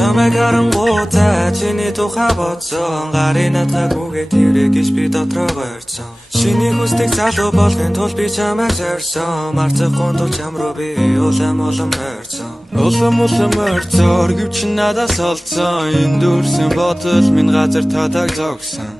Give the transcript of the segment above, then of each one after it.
Чамайг харангуйтай чиний тухай бодсон Гарын надгаагүйгээ тэрэ гэж би дотроо гойрсон. Шиний хүсдэг залуу болохын тулд би чамайг зорьсон. Марцах гонтол чам руу би улам улам морьсон Улам улам морьцоор гэвч надаас олцсон. Энд дүүрсэн бодол минь газар тадаг зогсон.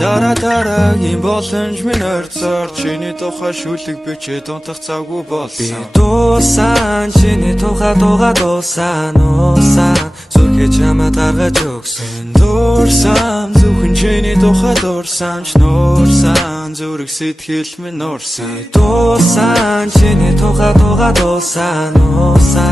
Дара дараагийн боломж минь орцоор Чиний тухай шүлэг бичээд унтах цаггүй болсон. Би дуусан чиний тухай дууга дуусан. Нуусан зүрхээ чамаа гаргаж өгсөн. Дуурсан зөвхөн чиний тухай дуурсан. Ч нуурсан Зүрх сэтгэл минь нуурсан Дуусан чиний тухай дууга дуусан. Нуусан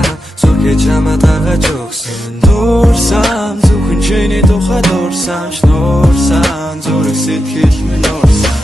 тухай дуурсан ч нуурсан Зүрх сэтгэл минь нуурсан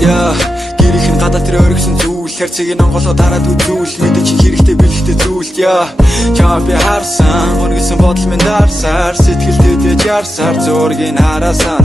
Яа гэрийнх нь гадаа тэр өргөсөн зүйл хэрцгийг онголоо дараад үзүүл мэдээ чи хэрэгтэй бэлгтэй зүйлт яа. Чам би харсан өнгөсөн бодол минь дарсаар сэтгэлдээ жарсаар зургийг хараасан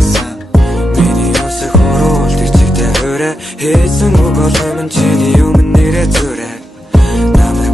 миний өсөх хөрөөлт чигтэй хөрөө хийсэн үг болом чиний юм нэрэ зүрэ.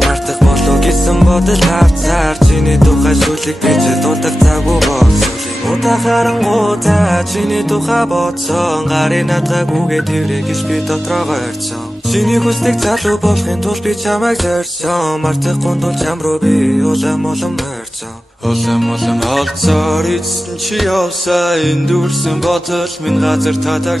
Мартах болов гэсэн бодол харцаар чиний тухай шүлэг бич дундаг цагуу болсон Удаа харангуйтай чиний тухай бодсон. Гарын надгаагүйгээ тэрэ гэж би дотроо гойрцсон Чиний хүсдэг залуу болохын тулд би чамайг зорьсон. Мартах гундул чам руу би улам улам морьсон Улам улам олцоор эцэн чи явсаа Энд дүрсэн бодол минь газар татаг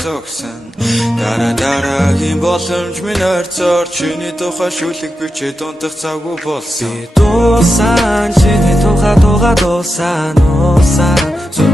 зогсон. Дараа дараагийн боломж минь орцоор? Чиний тухай шүлэг бичээд унтах цаггүй болсон. Би дуусан чиний тухай дууга дуусан Нуусан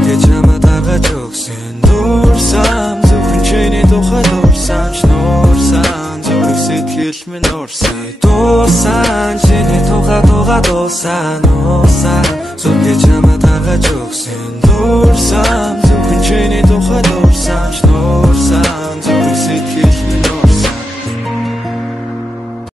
Тэ чамаа дагаж өгсөн. Дуурсан Зөвхөн чиний тухай дуурсан ч нуурсан Зүрх сэтгэл минь уурсан Дуусан чиний тухай дуга дуусан Нуусан Зүрх тэ чамаа дагаж өгсөн. дуурсан